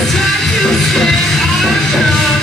Try to stay out of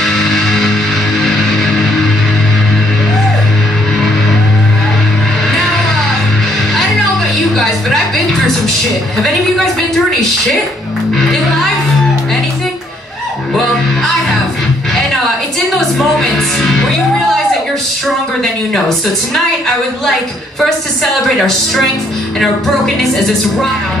As it's round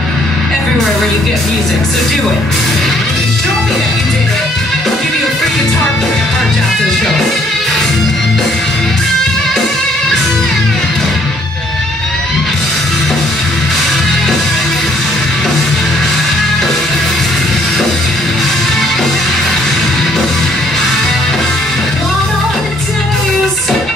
everywhere where you get music. So do it.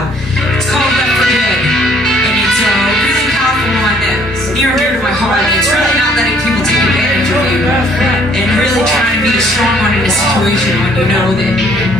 out. It's called Left for Dead, and it's a really powerful one that's near and dear to my heart. It's really not letting people take advantage of you, and really trying to be strong one in a situation when you know that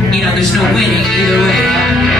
you know there's no winning either way.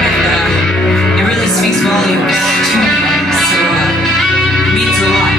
And uh, it really speaks volumes to me, so uh, it means a lot.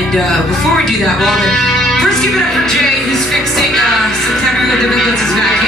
And uh, before we do that, well, first give it up for Jay, who's fixing uh, September with the Midlands' back.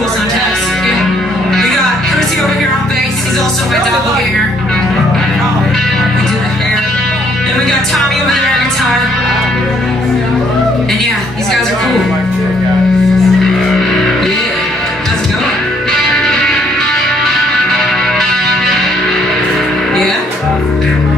was on test. And we got Chrissy over here on bass. He's also my doppelganger. Oh, we do the hair. Then we got Tommy over there on guitar. And yeah, these guys are cool. Yeah, how's it? Yeah?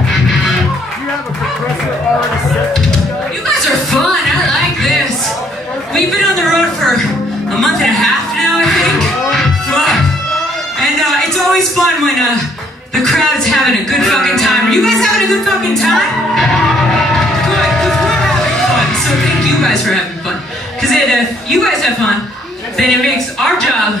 then it makes our job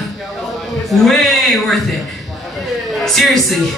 way worth it. Seriously.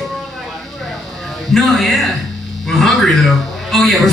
No, yeah. We're hungry though. Oh yeah, we're